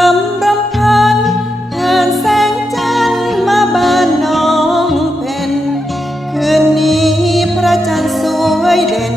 ามรำพันงานแสงจันทร์มาบ้านน้องเพ็คืนนี้พระจันทร์สวยเด่น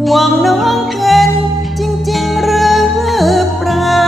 หวงน้องเพ็ญจริงหรือเปล่า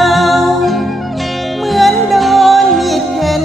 เมือโดนมีเข็น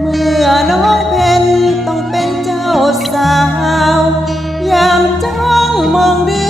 เมื่อน้องเพ็ต้องเป็นเจ้าสาว ยามจ้องมองดื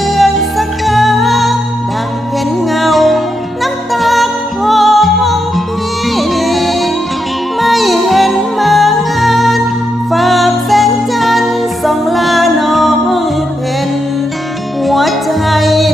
วใจ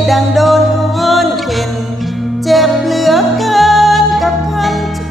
ดังโดนค้อนเข็น เจ็บเหลือเกินกับคำโช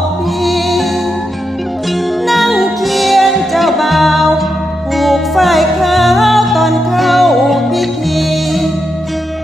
คดี นั่งเคียงเจ้าบ่าวผูกฝ้ายขาวตอนเข้าพิธี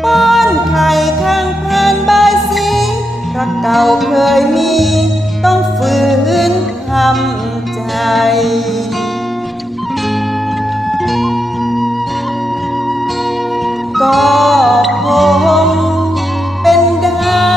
ป้อนไข่ข้างพานบายสีรักเก่าเคยมี ก็คงเป็นได้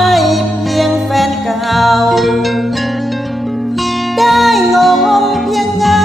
เพียงแฟนเก่า ได้งงเพียงเงา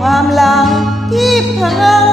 ความหลังที่พัง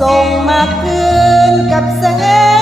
ส่งมาคืนกับแส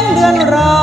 งเดือนรอ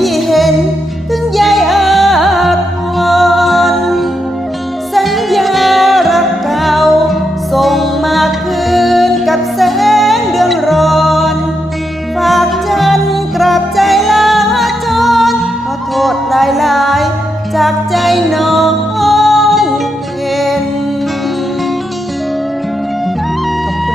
พี่เห็น